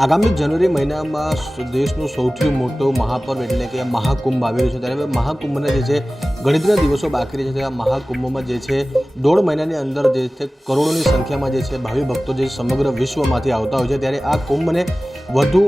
આગામી જાન્યુઆરી મહિનામાં દેશનું સૌથી મોટો મહાપર્વ એટલે કે મહાકુંભ આવી રહ્યો છે. ત્યારે મહાકુંભના જે છે, ગણિતના દિવસો બાકી છે. ત્યારે મહાકુંભમાં જે છે, દોઢ મહિનાની અંદર જે છે, કરોડોની સંખ્યામાં જે છે, ભાવિ ભક્તો જે સમગ્ર વિશ્વમાંથી આવતા હોય છે. ત્યારે આ કુંભને વધુ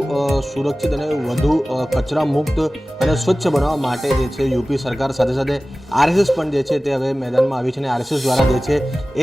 સુરક્ષિત અને વધુ કચરા મુક્ત અને સ્વચ્છ બનાવવા માટે જે છે યુપી સરકાર સાથે સાથે આરએસએસ પણ જે છે તે હવે મેદાનમાં આવી છે અને આરએસએસ દ્વારા જે છે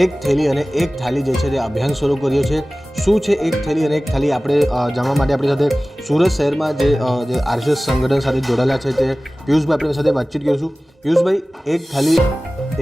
એક થેલી અને એક થાળી જે છે તે અભિયાન શરૂ કર્યું છે. શું છે એક થેલી અને એક થાળી આપણે જાણવા માટે આપણી સાથે સુરત શહેરમાં જે આરએસએસ સંગઠન સાથે જોડાયેલા છે તે પિયુષભાઈ આપણી સાથે વાતચીત કરીશું. પિયુષભાઈ, એક થાળી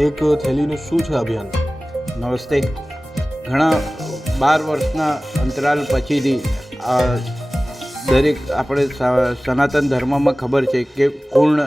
એક થેલીનું શું છે અભિયાન? નમસ્તે. ઘણા બાર વર્ષના અંતરાલ પછીથી દરેક આપણે સનાતન ધર્મમાં ખબર છે કે પૂર્ણ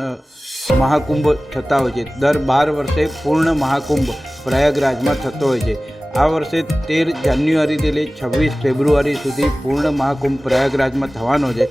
મહાકુંભ થતા હોય છે. દર બાર વર્ષે પૂર્ણ મહાકુંભ પ્રયાગરાજમાં થતો હોય છે. આ વર્ષે તેર જાન્યુઆરીથી લઈ છવ્વીસ ફેબ્રુઆરી સુધી પૂર્ણ મહાકુંભ પ્રયાગરાજમાં થવાનો છે.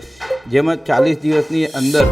જેમાં ચાલીસ દિવસની અંદર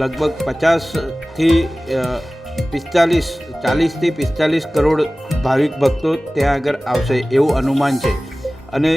લગભગ પચાસથી પિસ્તાલીસ ચાલીસથી પિસ્તાલીસ કરોડ ભાવિક ભક્તો ત્યાં આગળ આવશે એવું અનુમાન છે. અને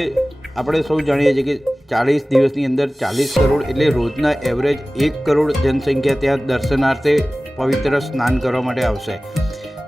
આપણે સૌ જાણીએ છીએ કે ચાલીસ દિવસની અંદર ચાલીસ કરોડ એટલે રોજના એવરેજ એક કરોડ જનસંખ્યા ત્યાં દર્શનાર્થે પવિત્ર સ્નાન કરવા માટે આવશે.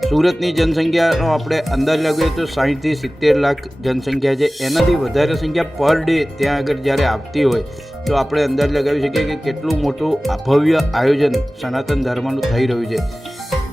સુરતની જનસંખ્યાનો આપણે અંદાજ લગાવીએ તો સાહીઠથી સિત્તેર લાખ જનસંખ્યા છે. એનાથી વધારે સંખ્યા પર ડે ત્યાં આગળ જ્યારે આવતી હોય, તો આપણે અંદાજ લગાવી શકીએ કે કેટલું મોટું ભવ્ય આયોજન સનાતન ધર્મનું થઈ રહ્યું છે.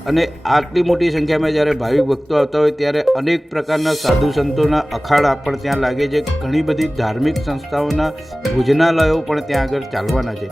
અને આટલી મોટી સંખ્યામાં જ્યારે ભાવિક ભક્તો આવતા હોય ત્યારે અનેક પ્રકારના સાધુ સંતોના અખાડા પણ ત્યાં લાગે છે. ઘણી બધી ધાર્મિક સંસ્થાઓના ભોજનાલયો પણ ત્યાં આગળ ચાલવાના છે.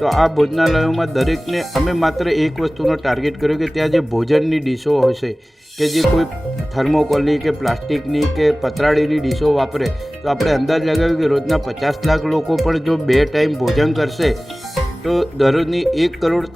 તો આ ભોજનાલયોમાં દરેકને અમે માત્ર એક વસ્તુનો ટાર્ગેટ કર્યો કે ત્યાં જે ભોજનની ડીશો હશે, કે જે કોઈ થર્મોકોલની કે પ્લાસ્ટિકની કે પતરાળીની ડીશો વાપરે, તો આપણે અંદાજ લગાવ્યો કે રોજના પચાસ લાખ લોકો પણ જો બે ટાઈમ ભોજન કરશે, તો દરરોજની એક કરોડ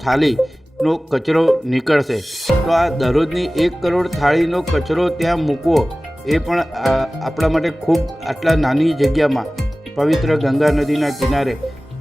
થાળીનો કચરો નીકળશે. તો આ દરરોજની એક કરોડ થાળીનો કચરો ત્યાં મૂકવો, એ પણ આપણા માટે ખૂબ આટલા નાની જગ્યામાં. પવિત્ર ગંગા નદીના કિનારે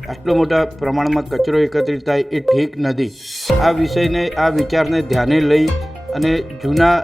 આટલો મોટા પ્રમાણમાં કચરો એકત્રિત થાય એ ઠીક નથી. આ વિષયને, આ વિચારને ધ્યાને લઈ અને જૂના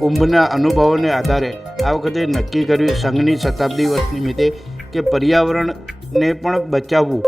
કુંભના અનુભવોને આધારે આ વખતે નક્કી કર્યું સંઘની શતાબ્દી વર્ષ નિમિત્તે કે પર્યાવરણને પણ બચાવવું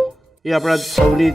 એ આપણા સૌની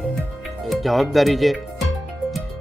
જવાબદારી છે.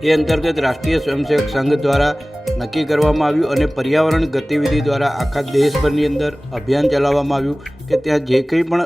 એ અંતર્ગત રાષ્ટ્રીય સ્વયંસેવક સંઘ દ્વારા નક્કી કરવામાં આવ્યું અને પર્યાવરણ ગતિવિધિ દ્વારા આખા દેશભરની અંદર અભિયાન ચલાવવામાં આવ્યું કે ત્યાં જે કંઈ પણ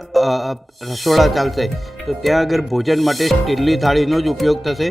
રસોડા ચાલશે, તો ત્યાં આગળ ભોજન માટે સ્ટીલની થાળીનો જ ઉપયોગ થશે,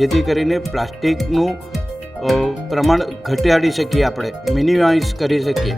જેથી કરીને પ્લાસ્ટિકનું પ્રમાણ ઘટાડી શકીએ આપણે, મિનિમાઇઝ કરી શકીએ.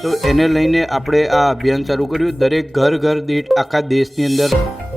તો એને લઈને આપણે આ અભિયાન શરૂ કર્યું. દરેક ઘર ઘર દીઠ આખા દેશની અંદર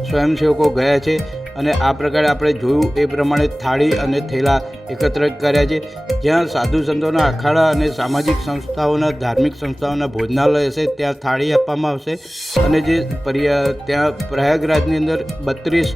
સ્વયંસેવકો ગયા છે. અને આ પ્રકારે આપણે જોયું એ પ્રમાણે થાળી અને થેલા એકત્ર કર્યા છે. જ્યાં સાધુ સંતોના અખાડા અને સામાજિક સંસ્થાઓના, ધાર્મિક સંસ્થાઓના ભોજનાલય હશે, ત્યાં થાળી આપવામાં આવશે. અને જે પર્યા, ત્યાં પ્રયાગરાજની અંદર બત્રીસ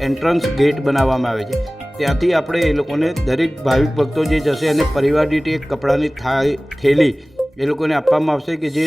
એન્ટ્રન્સ ગેટ બનાવવામાં આવે છે. ત્યાંથી આપણે એ લોકોને દરેક ભાવિક ભક્તો જે જશે અને પરિવાર દીઠ એક કપડાની થાળી, થેલી એ લોકોને આપવામાં આવશે કે જે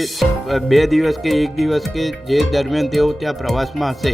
બે દિવસ કે એક દિવસ કે જે દરમિયાન તેઓ ત્યાં પ્રવાસમાં હશે,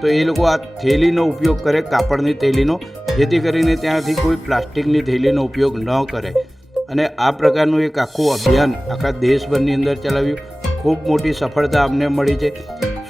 તો એ લોકો આ થેલીનો ઉપયોગ કરે, કાપડની થેલીનો, જેથી કરીને ત્યાંથી કોઈ પ્લાસ્ટિકની થેલીનો ઉપયોગ ન કરે. અને આ પ્રકારનું એક આખું અભિયાન આખા દેશભરની અંદર ચલાવ્યું. ખૂબ મોટી સફળતા અમને મળી છે.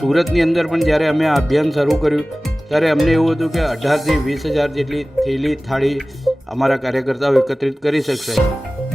સુરતની અંદર પણ જ્યારે અમે આ અભિયાન શરૂ કર્યું, ત્યારે અમને એવું હતું કે અઢારથી વીસ હજાર જેટલી થેલી થાળી અમારા કાર્યકર્તાઓ એકત્રિત કરી શકશે.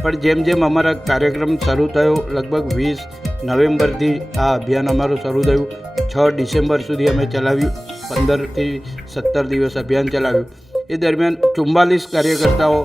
પણ જેમ જેમ અમારા કાર્યક્રમ શરૂ થયો, લગભગ વીસ નવેમ્બરથી આ અભિયાન અમારું શરૂ થયું. છ ડિસેમ્બર સુધી અમે ચલાવ્યું. પંદરથી સત્તર દિવસ અભિયાન ચલાવ્યું. એ દરમિયાન ચુમ્બાલીસ કાર્યકર્તાઓ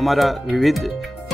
અમારા વિવિધ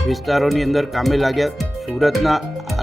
વિસ્તારોની અંદર કામે લાગ્યા. સુરતના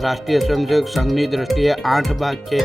રાષ્ટ્રીય સ્વયંસેવક સંઘની દ્રષ્ટિએ આઠ ભાગ છે.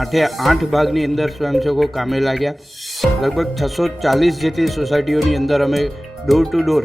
આઠે આઠ ભાગની અંદર સ્વયંસેવકો કામે લાગ્યા. લગભગ છસો ચાલીસ જેટલી સોસાયટીઓની અંદર અમે ડોર ટુ ડોર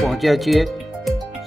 પહોંચ્યા છીએ.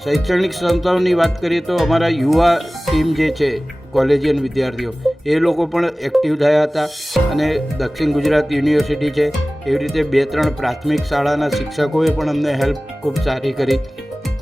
શૈક્ષણિક સંસ્થાઓની વાત કરીએ તો અમારા યુવા ટીમ જે છે કોલેજિયન વિદ્યાર્થીઓ, એ લોકો પણ એક્ટિવ થયા હતા અને દક્ષિણ ગુજરાત યુનિવર્સિટી છે. એવી રીતે બે ત્રણ પ્રાથમિક શાળાના શિક્ષકોએ પણ અમને હેલ્પ ખૂબ સારી કરી.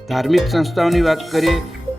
ધાર્મિક સંસ્થાઓની વાત કરીએ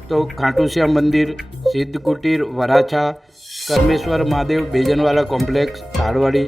તો ખાટુશ્યામ મંદિર સિદ્ધ કુટીર વરાછા, કર્મેશ્વર મહાદેવ બેજનવાલા કોમ્પ્લેક્સ તાળવાડી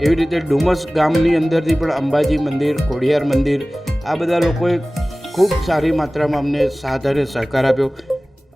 એવી રીતે ડુમસ ગામની અંદરથી પણ અંબાજી મંદિર, ખોડિયાર મંદિર, આ બધા લોકોએ ખૂબ સારી માત્રામાં અમને સાથ અને સહકાર આપ્યો.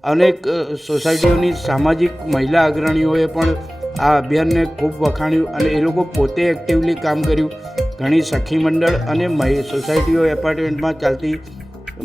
અનેક સોસાયટીઓની સામાજિક મહિલા અગ્રણીઓએ પણ આ અભિયાનને ખૂબ વખાણ્યું અને એ લોકો પોતે એક્ટિવલી કામ કર્યું. ઘણી સખી મંડળ અને સોસાયટીઓ, એપાર્ટમેન્ટમાં ચાલતી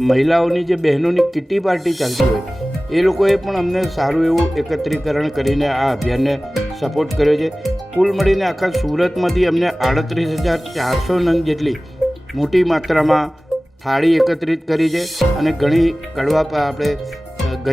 મહિલાઓની જે બહેનોની કિટી પાર્ટી ચાલતી હોય, એ લોકોએ પણ અમને સારું એવું એકત્રીકરણ કરીને આ અભિયાનને સપોર્ટ કર્યો છે. કુલ મળીને આખા સુરતમાંથી અમને આડત્રીસ હજાર ચારસો નંગ જેટલી મોટી માત્રામાં થાળી એકત્રિત કરી છે અને ઘણી કડવા આપણે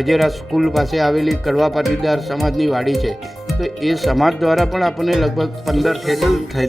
ગજેરા સ્કૂલ પાસે આવેલી કડવા પાટીદાર સમાજની વાડી છે. તો એ સમાજ દ્વારા પણ આપણને લગભગ પંદર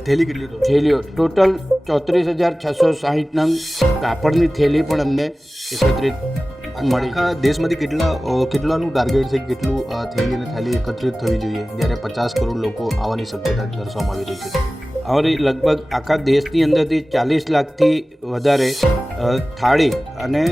થેલી થેલીઓ. ટોટલ ચોત્રીસ હજાર છસો સાહીઠ નંગ કાપડની થેલી પણ અમને એકત્રિત આખા દેશમાંથી કેટલા કેટલાનું ટાર્ગેટ છે કેટલું થેલી અને થાલી એકત્રિત થવી જોઈએ જ્યારે પચાસ કરોડ લોકો આવવાની શક્યતા દર્શાવવામાં આવી રહી છે? હવે લગભગ આખા દેશની અંદરથી ચાલીસ લાખથી વધારે થાળી અને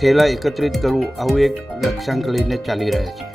થેલા એકત્રિત કરવું આવું એક લક્ષ્યાંક લઈને ચાલી રહ્યા છે.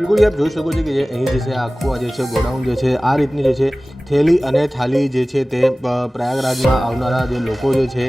બિલકુલ આપ જોઈ શકો છો કે જે અહીં જે છે આખું આ જે છે ગોડાઉન જે છે આ રીતની જે છે થેલી અને થાલી જે છે તે પ્રયાગરાજમાં આવનારા જે લોકો જે છે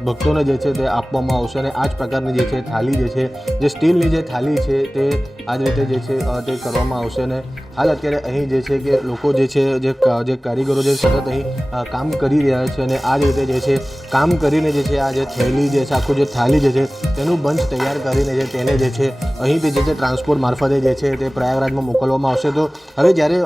ભક્તોને જે છે તે આપવામાં આવશે અને આ જ પ્રકારની જે છે થાલી જે છે જે સ્ટીલની જે થાલી છે તે આ જ રીતે જે છે તે કરવામાં આવશે અને હાલ અત્યારે અહીં જે છે કે લોકો જે છે જે કારીગરો જે સતત અહીં કામ કરી રહ્યા છે અને આ રીતે જે છે કામ કરીને જે છે આ જે થેલી જે છે આખું જે થાલી જે છે તેનું બંચ તૈયાર કરીને જે તેને જે છે અહીંથી જે છે ટ્રાન્સપોર્ટ મારફતે જે છે તે પ્રયાગરાજમાં મોકલવામાં આવશે તો હવે જ્યારે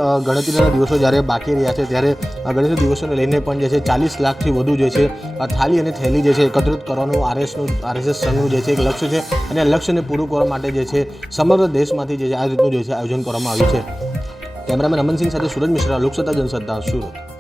ગણતરીના દિવસો જ્યારે બાકી રહ્યા છે ત્યારે ગણતરી દિવસોને લઈને પણ જે છે ચાલીસ લાખથી વધુ જે છે થાલી અને થેલી જે છે એકત્રિત કરવાનું આરએસનું આરએસએસ સંઘનું જે છે એક લક્ષ્ય છે અને આ લક્ષ્યને પૂરું કરવા માટે જે છે સમગ્ર દેશમાંથી જે છે આ રીતનું જે છે આયોજન કરવામાં આવ્યું છે કેમેરામેન અમનસિંહ સાથે સુરજ મિશ્રા લોકસત્તા જનસત્તા સુરત.